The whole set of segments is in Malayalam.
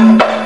എന്നെ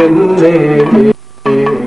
എന്നെ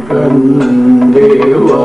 കണ്ടേവാ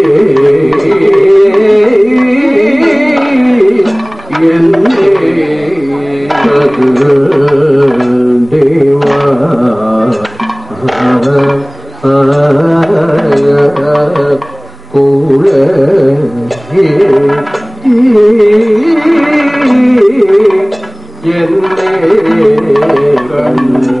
എന്നെ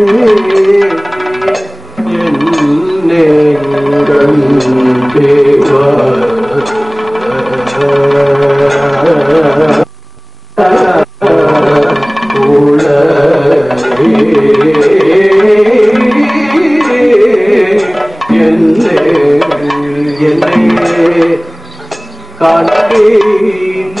കണ്ടില്ല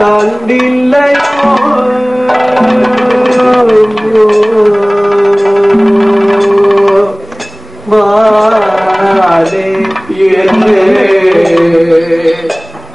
കണ്ടില്ലയോ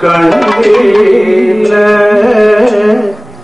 കണ്ടില്ല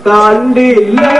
കണ്ടില്ല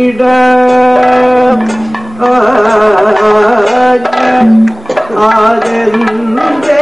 halinde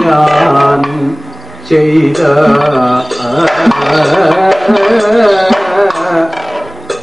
ഞാൻ ചെയ്ത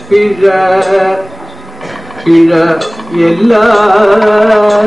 പിഴ പിഴ എല്ലാം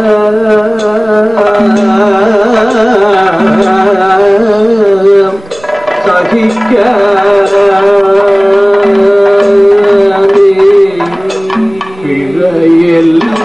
സഹിക്കാതെ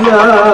Yeah.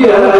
Yeah.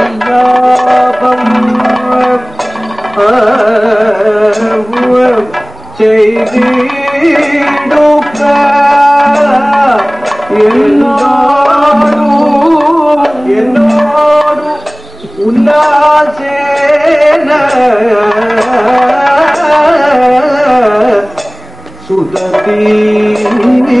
സുതീ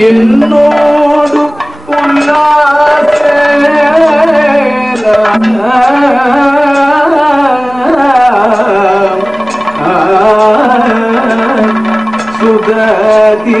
എന്നോടു ഉല്ലാസേന സുഗതി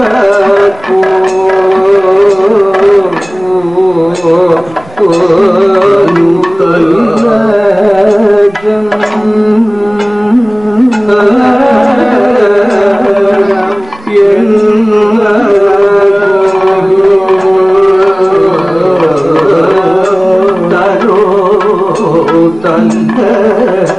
Oh, oh, oh.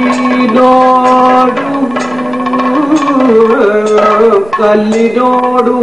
കല്ലിനോടു കല്ലിനോടു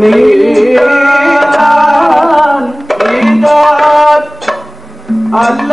നീ അല്ല?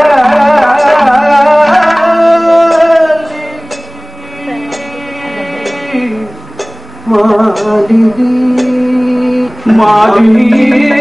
da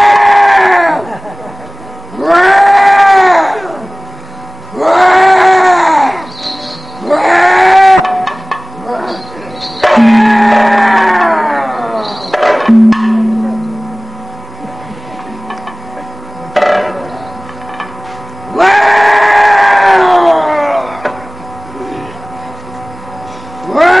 Right.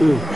Mm.